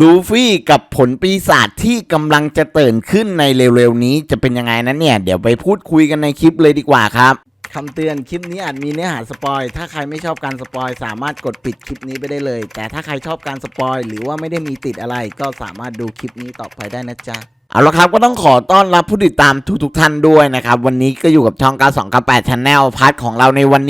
ลูฟี่กับผลปีศาจที่กำลังจะเตื่นขึ้นในเร็วๆนี้จะเป็นยังไงนั้นเนี่ย เดี๋ยวไปพูดคุยกันในคลิปเลยดีกว่าครับคำเตือนคลิปนี้อาจมีเนื้อหาสปอย ถ้าใครไม่ชอบการสปอย สามารถกดปิดคลิปนี้ไปได้เลย แต่ถ้าใครชอบการสปอย หรือว่าไม่ได้มีติดอะไร ก็สามารถดูคลิปนี้ต่อไปได้นะจ๊ะ เอาละครับก็ต้องขอต้อนรับผู้ติดตามทุกๆท่านด้วยนะครับ วันนี้ก็อยู่กับช่อง928 Channel พาร์ทของเราในวัน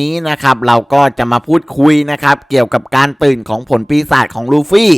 นี้นะครับ เราก็จะมาพูดคุยนะครับ เกี่ยวกับการตื่นของผลปีศาจของลูฟี่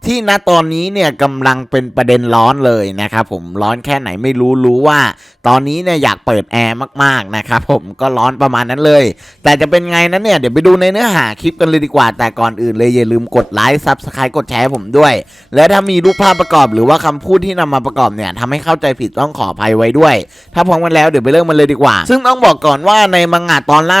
ที่ณตอนนี้เนี่ยกำลังเป็นประเด็นร้อนเลยนะครับผมร้อนแค่ไหนไม่รู้รู้ว่า ตอนนี้เนี่ยอยากเปิดแอร์มากๆนะครับผมก็ร้อนประมาณนั้นเลย แต่จะเป็นไงนั้นเนี่ยเดี๋ยวไปดูในเนื้อหาคลิปกันเลยดีกว่า แต่ก่อนอื่นเลยอย่าลืมกดไลค์ซับสไครต์กดแชร์ผมด้วย และถ้ามีรูปภาพประกอบหรือว่าคำพูดที่นำมาประกอบเนี่ยทำให้เข้าใจผิดต้องขออภัยไว้ด้วย ถ้าพร้อมกันแล้วเดี๋ยวไปเริ่มมันเลยดีกว่า ซึ่งต้องบอกก่อนว่าในมังงะตอนล่า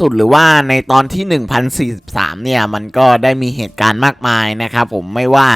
สุดหรือว่าในตอนที่ 1043 เนี่ยมันก็ได้มีเหตุการณ์มากมายนะครับผมไม่ว่า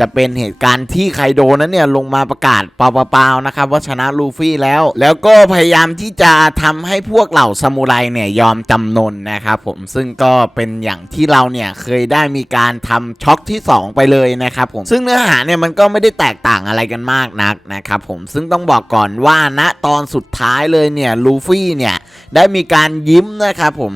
จะเป็นเหตุการณ์ที่ไคโดนั้นเนี่ยลงมาประกาศเปล่าๆนะครับว่าชนะลูฟี่แล้ว แล้วก็พยายามที่จะทำให้พวกเหล่าซามูไรเนี่ยยอมจำนนนะครับผมซึ่งก็เป็นอย่างที่เราเนี่ยเคยได้มีการทำช็อคที่ 2 ไปเลยนะครับผมซึ่งเนื้อหาเนี่ยมันก็ไม่ได้แตกต่างอะไรกันมากนักนะครับผมซึ่งต้องบอกก่อนว่าณตอนสุดท้ายเลยเนี่ยลูฟี่เนี่ยได้มีการยิ้มนะครับผม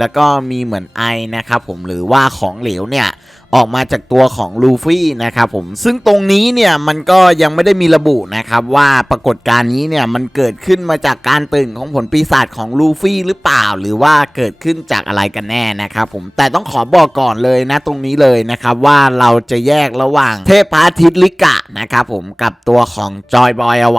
แล้วก็มีเหมือนไอนะครับผมหรือว่าของเหลวเนี่ย ออกมาจากตัวของลูฟี่นะครับผมซึ่งตรงนี้เนี่ยมันก็ยังไม่ได้มีระบุนะครับว่าปรากฏการณ์นี้เนี่ยมันเกิดขึ้นมาจากการตื่นของผลปีศาจของลูฟี่หรือเปล่า หรือว่าเกิดขึ้นจากอะไรกันแน่นะครับผมแต่ต้องขอบอกก่อนเลยนะตรงนี้เลยนะครับว่าเราจะแยกระหว่างเทพอาทิตลิกะนะครับผมกับตัวของจอยบอยเอาไ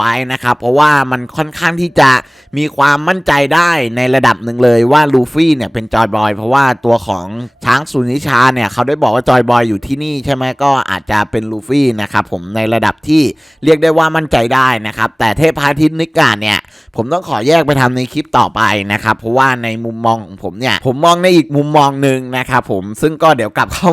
ว้นะครับเพราะว่ามันค่อนข้างที่จะมีความมั่นใจได้ในระดับหนึ่งเลยว่าลูฟี่เนี่ยเป็นจอยบอยเพราะว่าตัวของช้างสุนิชาเนี่ยเขาได้บอกว่าจอยบอยอยู่ที่นี่ใช่ไหมก็อาจจะเป็นลูฟี่นะครับผมในระดับที่เรียกได้ว่ามั่นใจได้นะครับ แต่เทพาทิตนิกาเนี่ยผมต้องขอแยกไปทำในคลิปต่อไปนะครับ เพราะว่าในมุมมองของผมเนี่ยผมมองในอีกมุมมองหนึ่งนะครับผมซึ่งก็เดี๋ยวกลับเข้า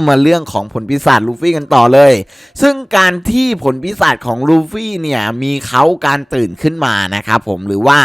มาเรื่องของผลปีศาจลูฟี่กันต่อเลย ซึ่งการที่ผลปีศาจของลูฟี่เนี่ยมีเขาการตื่นขึ้นมานะครับผมหรือว่า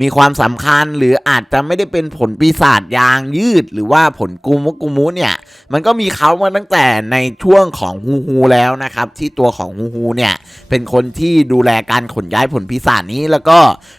มีความสำคัญหรืออาจจะไม่ได้เป็นผลปีศาจยางยืด หรือว่าผลกูมุกุมุเนี่ยมันก็มีเขามาตั้งแต่ในช่วงของฮูฮูแล้วนะครับ ที่ตัวของฮูฮูเนี่ยเป็นคนที่ดูแลการขนย้ายผลปีศาจนี้แล้วก็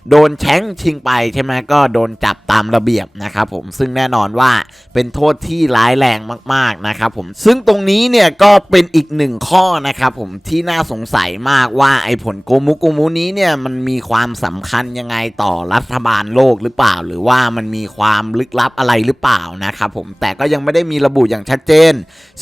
โดนแช้งชิงไปใช่ไหมก็โดนจับตามระเบียบนะครับผมซึ่งแน่นอนว่าเป็นโทษที่ร้ายแรงมากๆนะครับผมซึ่งตรงนี้เนี่ยก็เป็นอีกหนึ่งข้อนะครับผมที่น่าสงสัยมากว่าไอ้ผลโกมุโกมุนี้เนี่ยมันมีความสำคัญยังไงต่อรัฐบาลโลกหรือเปล่า หรือว่ามันมีความลึกลับอะไรหรือเปล่านะครับผมแต่ก็ยังไม่ได้มีระบุอย่างชัดเจน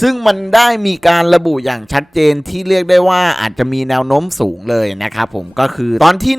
ซึ่งมันได้มีการระบุอย่างชัดเจนที่เรียกได้ว่าอาจจะมีแนวโน้มสูงเลยนะครับผมก็คือตอนที่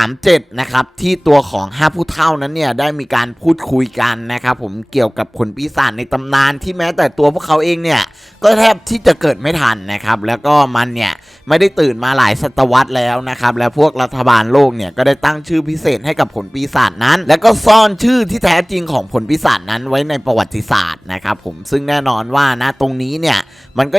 1037 นะครับ ที่ตัวของ5ผู้เท่านั้นเนี่ย ได้มีการพูดคุยกันนะครับผมเกี่ยวกับผลปีศาจในตำนานที่แม้แต่ตัวพวกเขาเองเนี่ย ก็แทบที่จะเกิดไม่ทันนะครับ แล้วก็มันเนี่ยไม่ได้ตื่นมาหลายศตวรรษแล้วนะครับ และพวกรัฐบาลโลกเนี่ยก็ได้ตั้งชื่อพิเศษให้กับผลปีศาจนั้น แล้วก็ซ่อนชื่อที่แท้จริงของผลปีศาจนั้นไว้ในประวัติศาสตร์นะครับผมซึ่งแน่นอนว่านะตรงนี้เนี่ยมันก็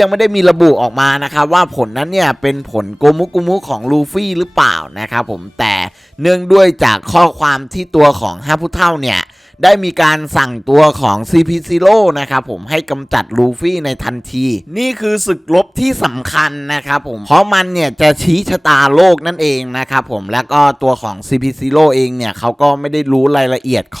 ยังไม่ได้มีระบุออกมานะครับว่าผลนั้นเนี่ยเป็นผลโกมุกุมุของลูฟี่หรือเปล่านะครับผมแต่เนื่องด้วยจากข้อความที่ตัวของฮาผู้เท่าเนี่ย ได้มีการสั่งตัวของ CP0 นะครับผมให้กำจัดลูฟี่ในทันที นี่คือศึกลบที่สำคัญนะครับผมเพราะมันเนี่ยจะชี้ชะตาโลกนั่นเองนะครับผมแล้วก็ตัวของ CP0 เองเนี่ยเขาก็ไม่ได้รู้รายละเอียดข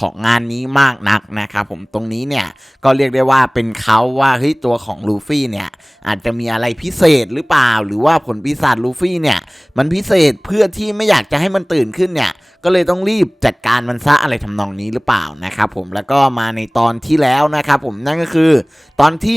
องงานนี้มากนักนะครับผมตรงนี้เนี่ยก็เรียกได้ว่าเป็นเขาว่าเฮ้ยตัวของลูฟี่เนี่ยอาจจะมีอะไรพิเศษหรือเปล่า หรือว่าผลปีศาจลูฟี่เนี่ยมันพิเศษเพื่อที่ไม่อยากจะให้มันตื่นขึ้นเนี่ยก็เลยต้องรีบจัดการมันซะอะไรทำนองนี้หรือเปล่านะครับผมแล้วก็มาในตอนที่แล้วนะครับผมนั่นก็คือตอนที่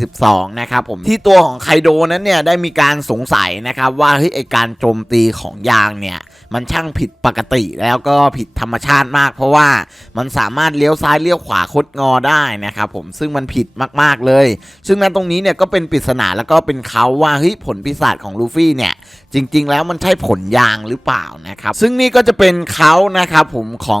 1042 นะครับผมที่ตัวของไคโดนั้นเนี่ยได้มีการสงสัยนะครับว่าเฮ้ยไอการโจมตีของยางเนี่ยมันช่างผิดปกติแล้วก็ผิดธรรมชาติมาก เพราะว่ามันสามารถเลี้ยวซ้ายเลี้ยวขวาคดงอได้นะครับผมซึ่งมันผิดมากๆเลย ซึ่งนั้นตรงนี้เนี่ยก็เป็นปริศนาแล้วก็เป็นเขาว่าเฮ้ยผลปีศาจของลูฟี่เนี่ยจริง ๆ แล้วมันใช่ผลยางหรือเปล่านะครับซึ่งนี่ก็จะเป็นเขานะครับผมของ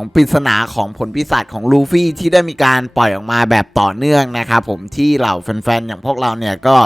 ปริศนาของผลปีศาจของลูฟี่ที่ได้มีการปล่อยออกมาแบบต่อเนื่องนะครับผมที่เหล่าแฟนๆ อย่างพวกเราเนี่ยก็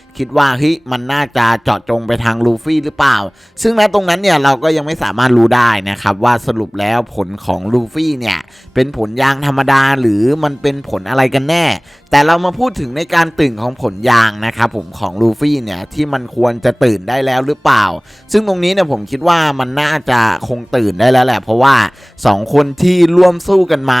คิดว่าเฮ้ยมันน่าจะเจาะจงไปทางลูฟี่หรือเปล่า ซึ่งณตรงนั้นเนี่ยเราก็ยังไม่สามารถรู้ได้นะครับว่าสรุปแล้วผลของลูฟี่เนี่ยเป็นผลยางธรรมดาหรือมันเป็นผลอะไรกันแน่ แต่เรามาพูดถึงในการตื่นของผลยางนะครับผมของลูฟี่เนี่ยที่มันควรจะตื่นได้แล้วหรือเปล่า ซึ่งตรงนี้เนี่ยผมคิดว่ามันน่าจะคงตื่นได้แล้วแหละ เพราะว่า 2 คนที่ร่วมสู้กันมา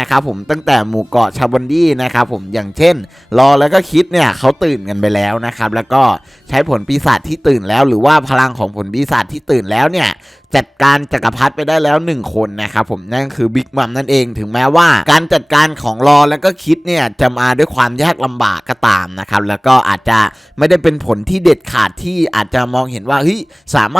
นะครับผมตั้งแต่หมู่เกาะชาบอนดี้นะครับผมอย่างเช่น รอแล้วก็คิดเนี่ยเขาตื่นกันไปแล้วนะครับแล้วก็ใช้ผลปีศาจที่ตื่นแล้ว หรือว่าพลังของผลปีศาจที่ตื่นแล้วเนี่ยจัดการจักรพรรดิไปได้แล้ว 1 คนนะครับผมนั่นคือบิ๊กมัมนั่นเองถึงแม้ว่า การจัดการของรอแล้วก็คิดเนี่ยจะมาด้วยความยากลำบากก็ตามนะครับแล้วก็อาจจะไม่ได้เป็นผลที่เด็ดขาดที่อาจจะมองเห็นว่าเฮ้ยสาม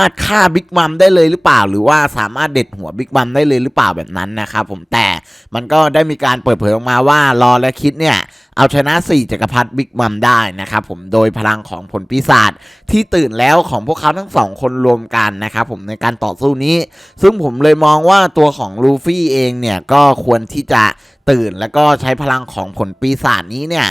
ารถฆ่าบิ๊กมัมได้เลยหรือเปล่า หรือว่าสามารถเด็ดหัวบิ๊กมัมได้เลยหรือเปล่าแบบนั้นนะครับผมแต่มันก็ได้มีการเปิดเผยออกมาว่ารอและคิดเนี่ยเอาชนะ 4จักรพรรดิบิ๊กมัมได้นะครับผมโดยพลังของผลปีศาจที่ตื่นแล้วของพวกเขาทั้งสองคนรวมกันนะครับผมในการต่อสู้นี้ ซึ่งผมเลยมองว่าตัวของลูฟี่เองเนี่ยก็ควรที่จะตื่นแล้วก็ใช้พลังของผลปีศาจนี้เนี่ย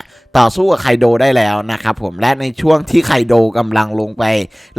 ต่อสู้กับไคโดได้แล้วนะครับผมและในช่วงที่ไคโดกำลังลงไป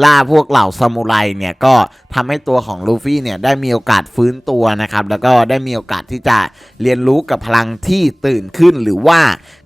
ล่าพวกเหล่าซามูไรเนี่ยก็ทำให้ตัวของลูฟี่เนี่ยได้มีโอกาสฟื้นตัวนะครับแล้วก็ได้มีโอกาสที่จะเรียนรู้กับพลังที่ตื่นขึ้นหรือว่า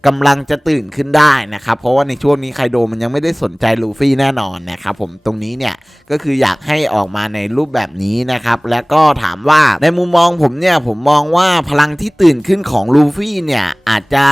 กำลังจะตื่นขึ้นได้นะครับ เพราะว่าในช่วงนี้ไคโดมันยังไม่ได้สนใจลูฟี่แน่นอนนะครับผมตรงนี้เนี่ยก็คืออยากให้ออกมาในรูปแบบนี้นะครับและก็ถามว่าในมุมมองผมเนี่ยผมมองว่าพลังที่ตื่นขึ้นของลูฟี่เนี่ยอาจจะ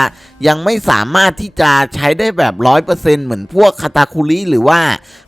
ยังไม่สามารถที่จะใช้ได้แบบร้อยเปอร์เซ็นเหมือนพวกคาตาคุริหรือว่า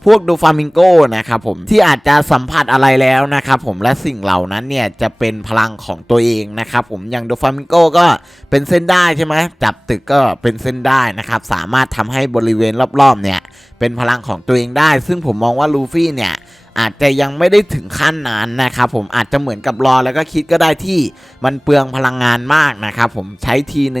พวกโดฟามิงโกนะครับผมที่อาจจะสัมผัสอะไรแล้วนะครับผมและสิ่งเหล่านั้นเนี่ยจะเป็นพลังของตัวเองนะครับผมอย่างโดฟามิงโกก็เป็นเส้นได้ใช่ไหมจับตึกก็เป็นเส้นได้นะครับสามารถทำให้บริเวณรอบๆเนี่ยเป็นพลังของตัวเองได้ ซึ่งผมมองว่าลูฟี่เนี่ย อาจจะยังไม่ได้ถึงขั้นนั้นนะครับผมอาจจะเหมือนกับรอแล้วก็คิดก็ได้ที่มันเปลืองพลังงานมากนะครับผมใช้ทีนึ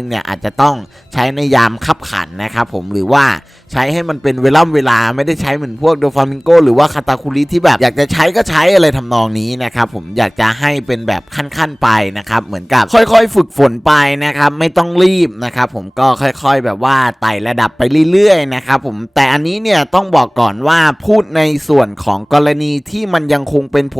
งเนี่ยอาจจะต้องใช้ในยามขับขันนะครับผมหรือว่าใช้ให้มันเป็นเวล่ำเวลาไม่ได้ใช้เหมือนพวกโดฟามิงโกหรือว่าคาตาคุริที่แบบอยากจะใช้ก็ใช้อะไรทำนองนี้นะครับผมอยากจะให้เป็นแบบขั้นๆไปนะครับเหมือนกับค่อยๆ ฝึกฝนไปนะครับไม่ต้องรีบนะครับผมก็ค่อยๆ แบบว่าไต่ระดับไปเรื่อยๆนะครับผมแต่อันนี้เนี่ยต้องบอกก่อนว่าพูดในส่วนของกรณีที่มันยังคงเป็นผ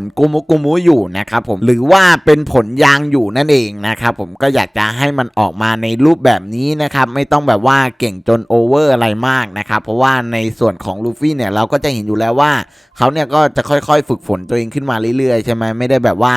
ลกุมุกุมุอยู่นะครับผมหรือว่าเป็นผลยางอยู่นั่นเองนะครับผมก็อยากจะให้มันออกมาในรูปแบบนี้นะครับไม่ต้องแบบว่าเก่งจนโอเวอร์อะไรมากนะครับเพราะว่าในส่วนของลูฟี่เนี่ยเราก็จะเห็นอยู่แล้วว่าเขาเนี่ยก็จะค่อยๆ ฝึกฝนตัวเองขึ้นมาเรื่อยๆใช่ไหมไม่ได้แบบว่า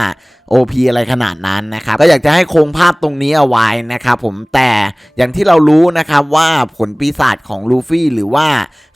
OP อะไรขนาดนั้นนะครับก็อยากจะให้คงภาพตรงนี้เอาไว้นะครับผมแต่อย่างที่เรารู้นะครับว่าผลปีศาจของลูฟี่หรือว่า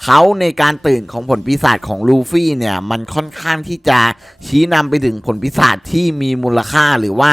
เขาในการตื่นของผลปีศาจของลูฟี่เนี่ยมันค่อนค่อนข้างที่จะชี้นำไปถึงผลพิศาจที่มีมูลค่าหรือว่า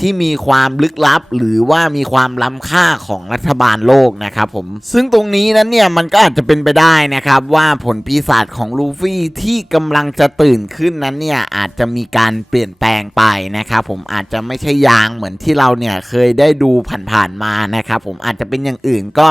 ที่มีความลึกลับ หรือว่ามีความล้ำค่าของรัฐบาลโลกนะครับผม ซึ่งตรงนี้นั้นเนี่ยมันก็อาจจะเป็นไปได้นะครับว่าผลปีศาจของลูฟี่ที่กำลังจะตื่นขึ้นนั้นเนี่ยอาจจะมีการเปลี่ยนแปลงไปนะครับผมอาจจะไม่ใช่ยางเหมือนที่เราเนี่ยเคยได้ดูผ่านๆมานะครับผมอาจจะเป็นอย่างอื่นก็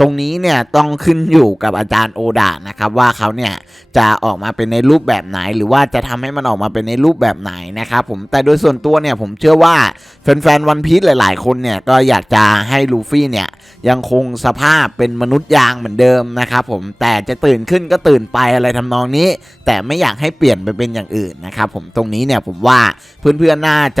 ตรงนี้เนี่ยต้องขึ้นอยู่กับอาจารย์โอดานะครับว่าเขาเนี่ยจะออกมาเป็นในรูปแบบไหน หรือว่าจะทำให้มันออกมาเป็นในรูปแบบไหนนะครับผมแต่โดยส่วนตัวเนี่ยผมเชื่อว่า แฟนๆวันพีซหลายๆ คนเนี่ยก็อยากจะให้ลูฟี่เนี่ยยังคงสภาพเป็นมนุษย์ยางเหมือนเดิมนะครับผมแต่จะตื่นขึ้นก็ตื่นไปอะไรทำนองนี้ แต่ไม่อยากให้เปลี่ยนไปเป็นอย่างอื่นนะครับผมตรงนี้เนี่ยผมว่าเพื่อนๆน่าจ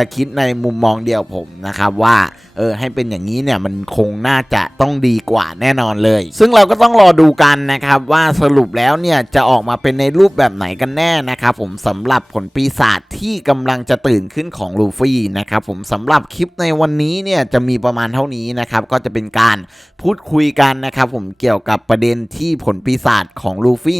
ะคิดในมุมมองเดียวผมนะครับว่าเออให้เป็นอย่างนี้เนี่ยมันคงน่าจะต้องดีกว่าแน่นอนเลย ซึ่งเราก็ต้องรอดูกันนะครับว่าสรุปแล้วเนี่ยจะออกมาเป็นในรูปแบบไหนกันแน่นะครับผมสำหรับผลปีศาจที่กำลังจะตื่นขึ้นของลูฟี่นะครับผมสำหรับหลับคลิปในวันนี้เนี่ยจะมีประมาณเท่านี้นะครับก็จะเป็นการพูดคุยกันนะครับผมเกี่ยวกับประเด็นที่ผลปีศาจของลูฟี่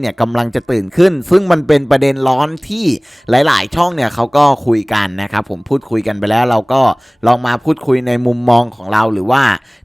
เนี่ยกำลังจะตื่นขึ้น ซึ่งมันเป็นประเด็นร้อนที่หลาย ๆ ช่องเนี่ยเขาก็คุยกันนะครับผมพูดคุยกันไปแล้วเราก็ลองมาพูดคุยในมุมมองของเราหรือว่า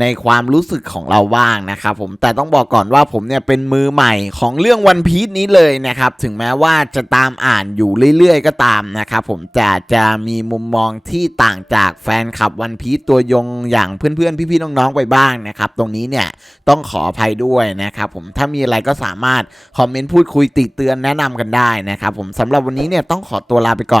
ในความรู้สึกของเราบ้างนะครับผมแต่ต้องบอกก่อนว่าผมเนี่ยเป็นมือใหม่ของเรื่องวันพีชนี้เลยนะครับถึงแม้ว่าจะตามอ่านอยู่เรื่อย ๆ ก็ตามนะครับผมจะจะมีมุมมองที่ต่างจากแฟนคลับวันพีชตัวยงอย่างเพื่อนๆ พี่ๆน้องๆไปบ้างนะครับ ตรงนี้เนี่ยต้องขออภัยด้วยนะครับผมถ้ามีอะไรก็สามารถคอมเมนต์พูดคุยติเตือนแนะนำกันได้นะครับผมสำหรับวันนี้เนี่ยต้องขอตัวลาไปก่อ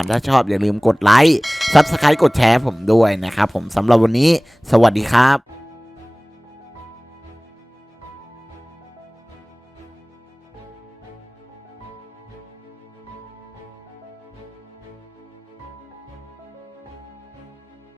นถ้าชอบอย่าลืมกดไลค์ซับสไครต์กดแชร์ผมด้วยนะครับผมสำหรับวันนี้ สวัสดีครับ